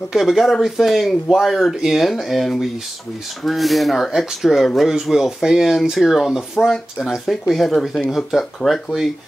Okay, we got everything wired in and we, we screwed in our extra Rosewill fans here on the front and I think we have everything hooked up correctly.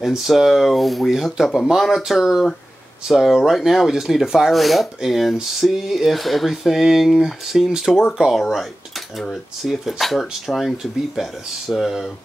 And so we hooked up a monitor. So right now we just need to fire it up and see if everything seems to work all right. Or see if it starts trying to beep at us. So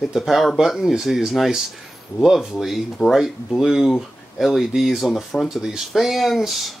hit the power button. You see these nice, lovely, bright blue LEDs on the front of these fans.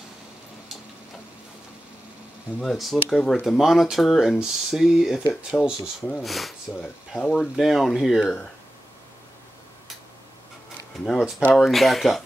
And let's look over at the monitor and see if it tells us, well, it's uh, powered down here. And now it's powering back up.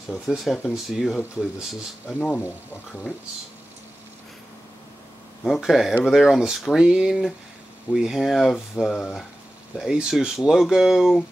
So if this happens to you, hopefully this is a normal occurrence. Okay, over there on the screen we have uh, the Asus logo.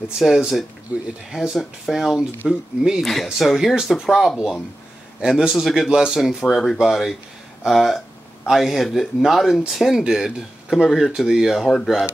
It says it, it hasn't found boot media. So here's the problem and this is a good lesson for everybody. Uh, I had not intended, come over here to the uh, hard drive.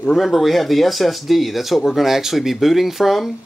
Remember, we have the SSD. That's what we're going to actually be booting from.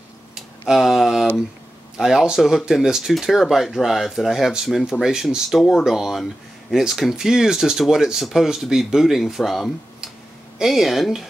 Um, I also hooked in this 2 terabyte drive that I have some information stored on, and it's confused as to what it's supposed to be booting from. And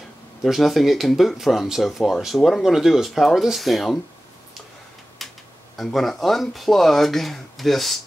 there's nothing it can boot from so far. So what I'm going to do is power this down. I'm going to unplug this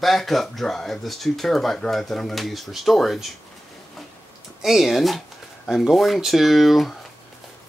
backup drive, this 2 terabyte drive that I'm going to use for storage, and I'm going to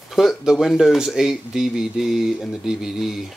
put the Windows 8 DVD in the DVD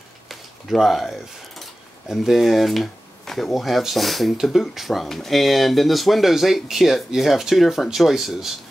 drive, and then it will have something to boot from. And in this Windows 8 kit, you have two different choices,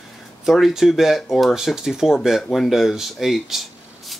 32-bit or 64-bit Windows 8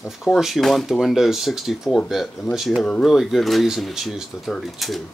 of course you want the Windows 64-bit unless you have a really good reason to choose the 32.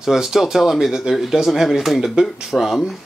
So it's still telling me that there, it doesn't have anything to boot from.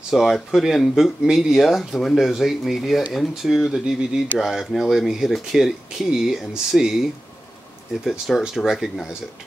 So I put in boot media, the Windows 8 media, into the DVD drive. Now let me hit a key and see if it starts to recognize it.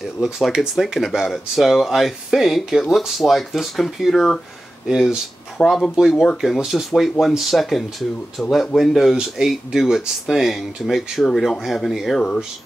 It looks like it's thinking about it. So I think it looks like this computer is probably working. Let's just wait one second to, to let Windows 8 do its thing to make sure we don't have any errors.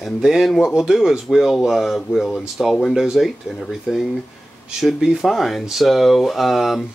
And then what we'll do is we'll, uh, we'll install Windows 8 and everything should be fine. So um,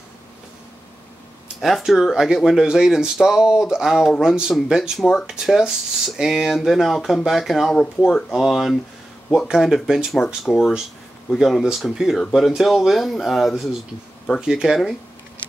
after I get Windows 8 installed, I'll run some benchmark tests and then I'll come back and I'll report on what kind of benchmark scores we got on this computer. But until then, uh, this is Burkey Academy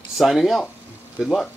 signing out. Good luck.